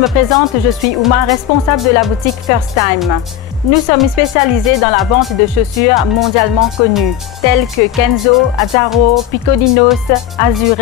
me présente, je suis Ouma, responsable de la boutique First Time. Nous sommes spécialisés dans la vente de chaussures mondialement connues, telles que Kenzo, Azaro, Picodinos, Azure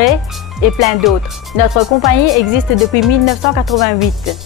et plein d'autres. Notre compagnie existe depuis 1988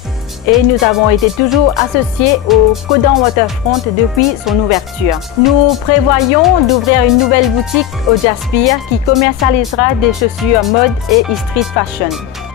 et nous avons été toujours associés au Codan Waterfront depuis son ouverture. Nous prévoyons d'ouvrir une nouvelle boutique au Jaspire qui commercialisera des chaussures mode et street fashion.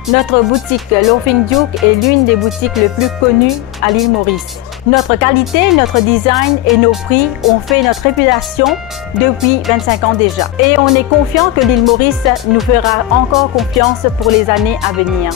Notre boutique Laughing Duke est l'une des boutiques les plus connues à l'île Maurice. Notre qualité, notre design et nos prix ont fait notre réputation depuis 25 ans déjà. Et on est confiant que l'île Maurice nous fera encore confiance pour les années à venir.